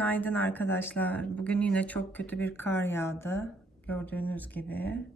Günaydın arkadaşlar. Bugün yine çok kötü bir kar yağdı. Gördüğünüz gibi.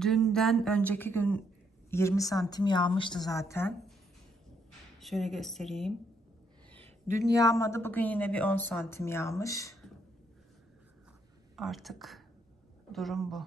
Dünden önceki gün 20 santim yağmıştı zaten. Şöyle göstereyim. Dün yağmadı. Bugün yine bir 10 santim yağmış. Artık durum bu.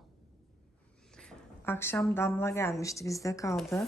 Akşam damla gelmişti. Bizde kaldı.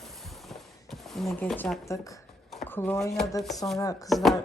Yine geç yattık. Kulu oynadık. Sonra kızlar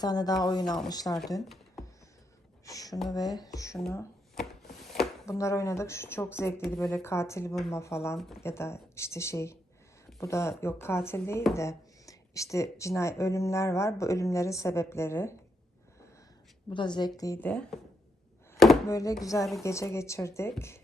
bir tane daha oyun almışlar dün. Şunu ve şunu. Bunlar oynadık. Şu çok zevkliydi. Böyle katil bulma falan. Ya da işte şey. Bu da yok katil değil de. işte cinayet ölümler var. Bu ölümlerin sebepleri. Bu da zevkliydi. Böyle güzel bir gece geçirdik.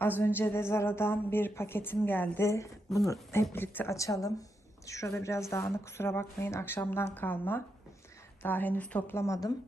Az önce de Zara'dan bir paketim geldi. Bunu hep birlikte açalım. Şurada biraz dağınık kusura bakmayın. Akşamdan kalma. Daha henüz toplamadım.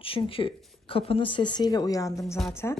Çünkü kapının sesiyle uyandım zaten.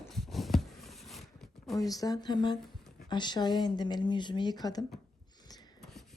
O yüzden hemen aşağıya indim. Elimi yüzümü yıkadım.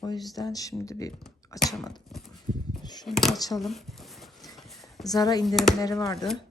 O yüzden şimdi bir açamadım. Şunu açalım. Zara indirimleri vardı.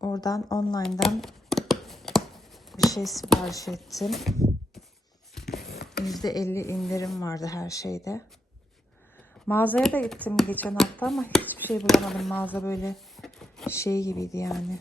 Oradan online'dan bir şey sipariş ettim. %50 indirim vardı her şeyde. Mağazaya da gittim geçen hafta ama hiçbir şey bulamadım. Mağaza böyle şey gibiydi yani.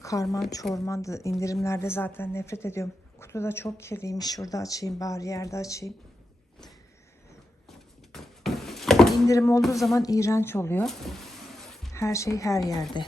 Karman çormandı. İndirimlerde zaten nefret ediyorum. Kutu da çok kirliymiş. Şurada açayım bari yerde açayım. İndirim olduğu zaman iğrenç oluyor. Her şey her yerde.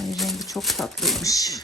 Ay rengi çok tatlıymış.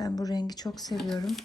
Ben bu rengi çok seviyorum.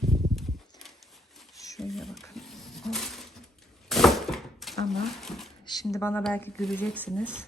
Şöyle bakın. Ama şimdi bana belki güleceksiniz.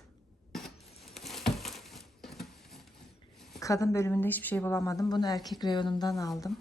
Kadın bölümünde hiçbir şey bulamadım. Bunu erkek reyonundan aldım.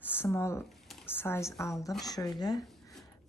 Small size aldım. Şöyle.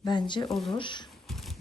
Bence olur.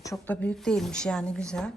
Çok da büyük değilmiş yani güzel.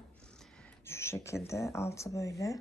Şu şekilde altı böyle.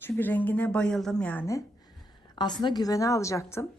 Çünkü rengine bayıldım yani. Aslında güvene alacaktım.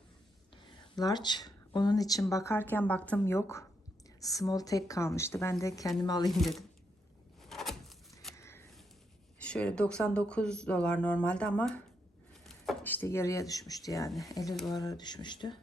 Large. Onun için bakarken baktım yok. Small tek kalmıştı. Ben de kendime alayım dedim. Şöyle 99 dolar normalde ama işte yarıya düşmüştü yani. 50 dolara düşmüştü.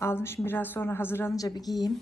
Aldım şimdi biraz sonra hazırlanınca bir giyeyim.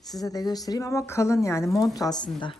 Size de göstereyim ama kalın yani mont aslında.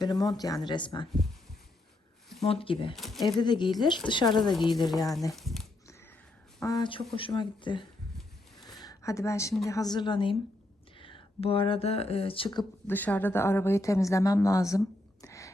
Böyle mont yani resmen. Mont gibi. Evde de giyilir, dışarıda da giyilir yani. Aa çok hoşuma gitti. Hadi ben şimdi hazırlanayım. Bu arada e, çıkıp dışarıda da arabayı temizlemem lazım.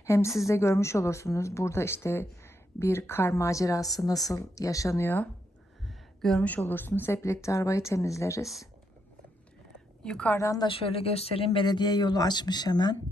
Hem siz de görmüş olursunuz burada işte bir kar macerası nasıl yaşanıyor. Görmüş olursunuz. Hep birlikte arabayı temizleriz. Yukarıdan da şöyle göstereyim. Belediye yolu açmış hemen.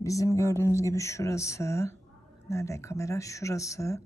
Bizim gördüğünüz gibi şurası. Nerede kamera? Şurası.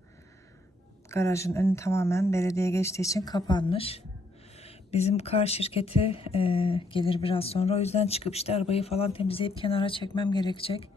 Garajın önü tamamen belediye geçtiği için kapanmış. Bizim kar şirketi e, gelir biraz sonra. O yüzden çıkıp işte arabayı falan temizleyip kenara çekmem gerekecek.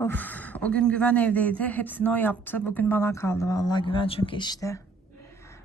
Of, o gün Güven evdeydi. Hepsini o yaptı. Bugün bana kaldı vallahi Güven çünkü işte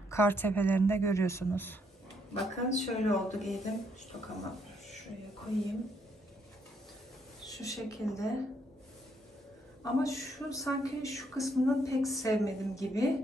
kar tepelerinde görüyorsunuz. Bakın şöyle oldu giydim. Şu tokamı şuraya koyayım. Şu şekilde. Ama şu sanki şu kısmını pek sevmedim gibi.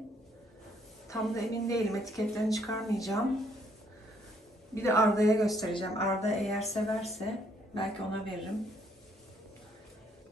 Tam da emin değilim. Etiketlerini çıkarmayacağım. Bir de Arda'ya göstereceğim. Arda eğer severse belki ona veririm.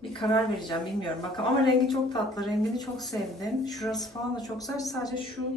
Bir karar vereceğim bilmiyorum. Bakalım ama rengi çok tatlı. Rengini çok sevdim. Şurası falan da çok güzel. Sadece şu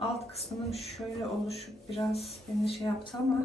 alt kısmının şöyle oluşu biraz beni şey yaptı ama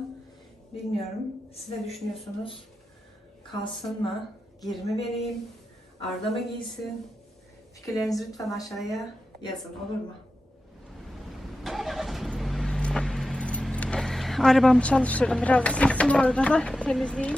bilmiyorum. Siz ne düşünüyorsunuz? Kalsın mı? Geri vereyim? Arda mı giysin? Fikirlerinizi lütfen aşağıya yazın olur mu? Arabamı çalıştırdım. Biraz ısınsın orada da temizleyeyim.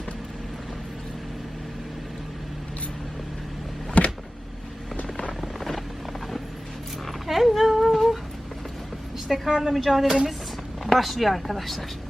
Hello. İşte karla mücadelemiz başlıyor arkadaşlar.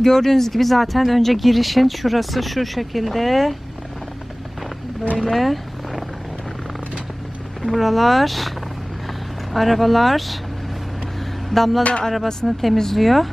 Gördüğünüz gibi zaten önce girişin şurası şu şekilde böyle buralar arabalar Damla da arabasını temizliyor.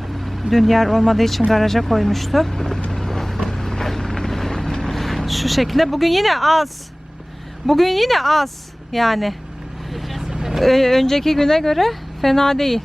Dün yer olmadığı için garaja koymuştu. Şu şekilde. Bugün yine az. Bugün yine az yani. Ö- önceki güne göre fena değil.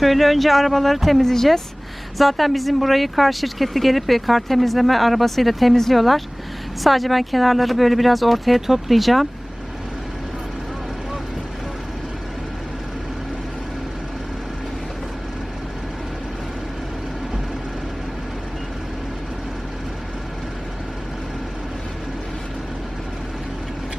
Şöyle önce arabaları temizleyeceğiz. Zaten bizim burayı kar şirketi gelip e, kar temizleme arabasıyla temizliyorlar. Sadece ben kenarları böyle biraz ortaya toplayacağım.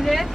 Böyle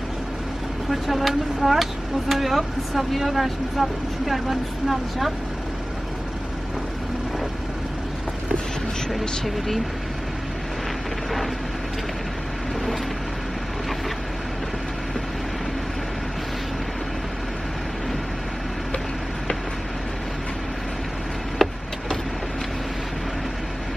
fırçalarımız var. Uzuyor, kısalıyor. Ben şimdi uzattım çünkü arabanın üstüne alacağım. Şunu şöyle çevireyim.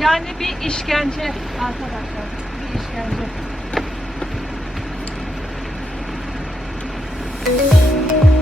Yani bir işkence arkadaşlar. Bir işkence. Thank you.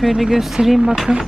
Şöyle göstereyim bakın.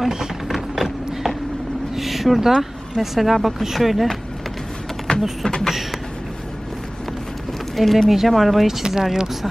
Ay. Şurada mesela bakın şöyle buz tutmuş. Ellemeyeceğim arabayı çizer yoksa.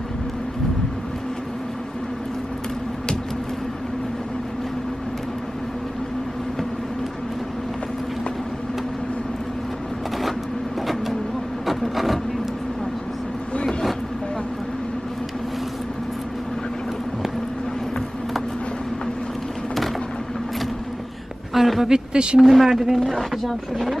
Bitti. Şimdi merdiveni atacağım şuraya.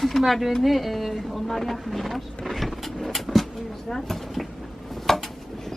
Çünkü merdiveni e, onlar yapmıyorlar. O yüzden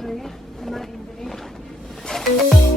şurayı hemen indireyim.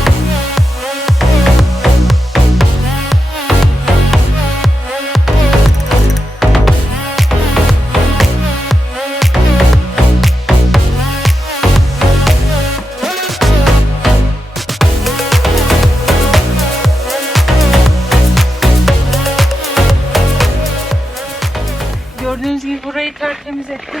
Bir burayı tertemiz ettim.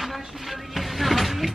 Ben şunları yerine alayım.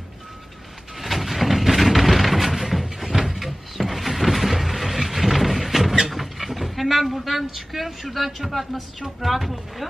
Hemen buradan çıkıyorum. Şuradan çöp atması çok rahat oluyor.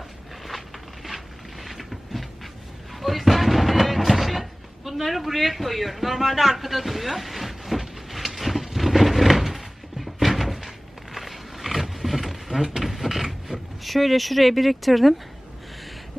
O yüzden e, bunları buraya koyuyorum. Normalde arkada duruyor. Şöyle şuraya biriktirdim.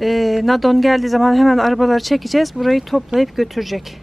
Ee, Nadon geldiği zaman hemen arabaları çekeceğiz. Burayı toplayıp götürecek.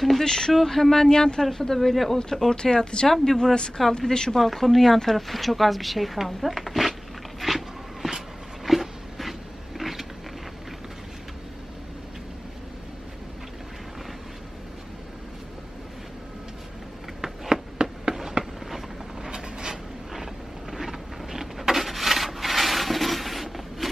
Şimdi şu hemen yan tarafı da böyle orta- ortaya atacağım. Bir burası kaldı. Bir de şu balkonun yan tarafı çok az bir şey kaldı.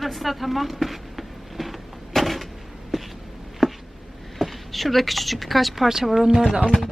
Burası da tamam. Şurada küçücük birkaç parça var. Onları da alayım.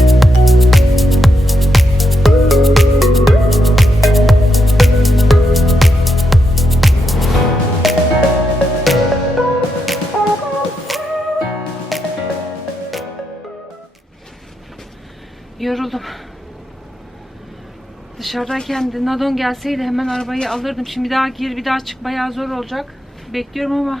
Dışarıdayken de Nadon gelseydi hemen arabayı alırdım. Şimdi daha gir bir daha çık bayağı zor olacak. Bekliyorum ama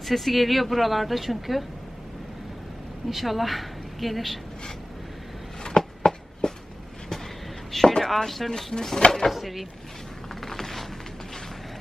sesi geliyor buralarda çünkü. İnşallah gelir. Şöyle ağaçların üstünde size göstereyim.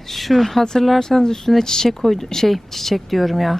Şu hatırlarsanız üstüne çiçek koydu şey çiçek diyorum ya.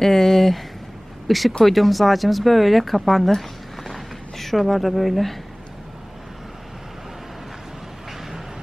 Ee, ışık koyduğumuz ağacımız böyle kapandı. Şuralarda böyle.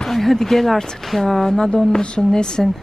Ay hadi gel artık ya. Nadon musun nesin?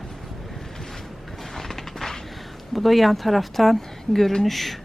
Bu da yan taraftan görünüş.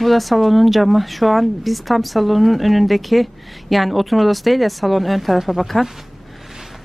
Bu da salonun camı. Şu an biz tam salonun önündeki yani oturma odası değil de salon ön tarafa bakan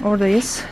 oradayız.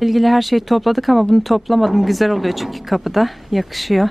ilgili her şeyi topladık ama bunu toplamadım. Güzel oluyor çünkü kapıda yakışıyor.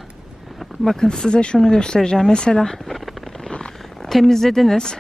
Bakın size şunu göstereceğim. Mesela temizlediniz.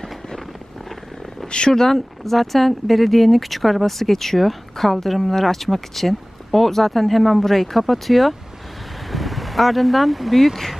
Şuradan zaten belediyenin küçük arabası geçiyor. Kaldırımları açmak için. O zaten hemen burayı kapatıyor. Ardından büyük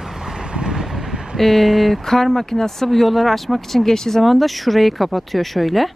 e, kar makinesi bu yolları açmak için geçtiği zaman da şurayı kapatıyor şöyle.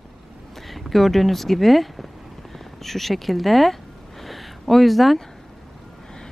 Gördüğünüz gibi. Şu şekilde. O yüzden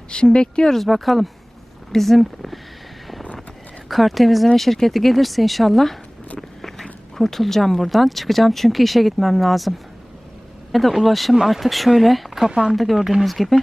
şimdi bekliyoruz bakalım. Bizim kar temizleme şirketi gelirse inşallah kurtulacağım buradan. Çıkacağım çünkü işe gitmem lazım. Ya da ulaşım artık şöyle kapandı gördüğünüz gibi.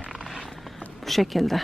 Bu şekilde.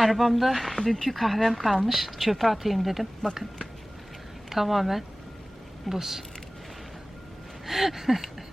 Arabamda dünkü kahvem kalmış. Çöpe atayım dedim. Bakın. Tamamen buz.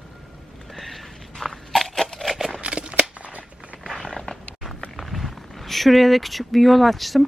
Şuraya da küçük bir yol açtım.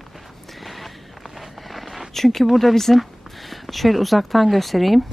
Çünkü burada bizim şöyle uzaktan göstereyim.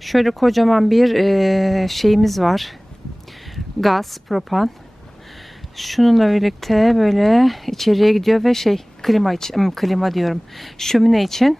Şöyle kocaman bir e, şeyimiz var. Gaz, propan. Şununla birlikte böyle içeriye gidiyor ve şey klima için, klima diyorum. Şömine için.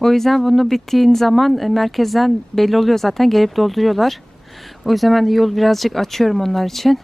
O yüzden bunu bittiğin zaman e, merkezden belli oluyor zaten gelip dolduruyorlar. O yüzden ben de yol birazcık açıyorum onlar için.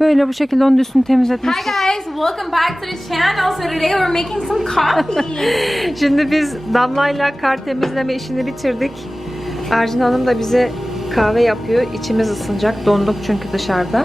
Böyle bu şekilde onun üstünü temizletmek Hi guys, welcome back to the channel. So today we're making some coffee. Şimdi biz Damla'yla kar temizleme işini bitirdik. Arjin Hanım da bize kahve yapıyor. İçimiz ısınacak. Donduk çünkü dışarıda.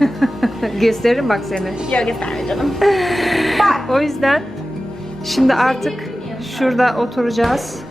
Gösteririm bak seni. Yo, get that canım. O yüzden şimdi artık şurada oturacağız.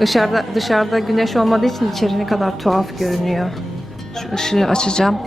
Dışarıda dışarıda güneş olmadığı için içeri ne kadar tuhaf görünüyor. Şu ışığı açacağım.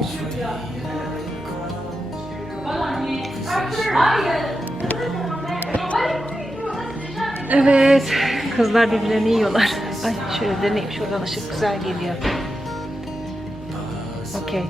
Evet, kızlar birbirlerini yiyorlar. Ay şöyle deneyeyim, şuradan ışık güzel geliyor. Okey.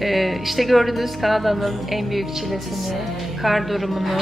Ee, işte gördüğünüz Kanada'nın en büyük çilesini, kar durumunu.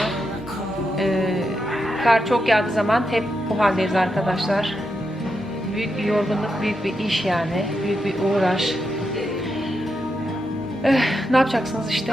Ee, kar çok yağdığı zaman hep bu haldeyiz arkadaşlar. Büyük bir yorgunluk, büyük bir iş yani. Büyük bir uğraş. Eh, ne yapacaksınız işte?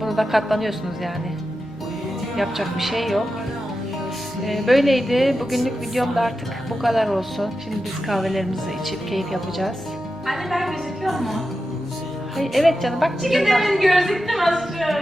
Bunu da katlanıyorsunuz yani. Yapacak bir şey yok. Ee, böyleydi. Bugünlük videom da artık bu kadar olsun. Şimdi biz kahvelerimizi içip keyif yapacağız. Anne ben gözüküyor mu? Hayır, evet canım bak. Çünkü demin gözüktüm aslında.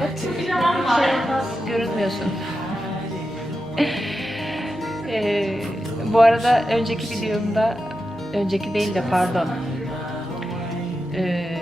Evet. Pijamam var. Görünmüyorsun. Ee, bu arada önceki videomda, önceki değil de pardon. Ee,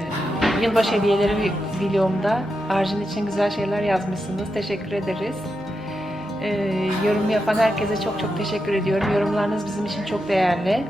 yılbaşı hediyeleri vi- videomda Arjin için güzel şeyler yazmışsınız. Teşekkür ederiz. Ee, yorum yapan herkese çok çok teşekkür ediyorum. Yorumlarınız bizim için çok değerli.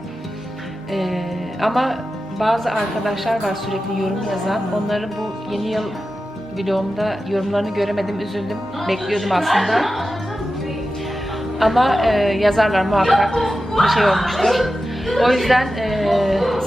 Ee, ama bazı arkadaşlar var sürekli yorum yazan. Onları bu yeni yıl videomda yorumlarını göremedim, üzüldüm. Bekliyordum aslında. Ama e, yazarlar muhakkak bir şey olmuştur. O yüzden e,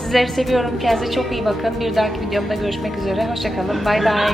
sizleri seviyorum. Kendinize çok iyi bakın. Bir dahaki videomda görüşmek üzere. Hoşçakalın. Bay bay.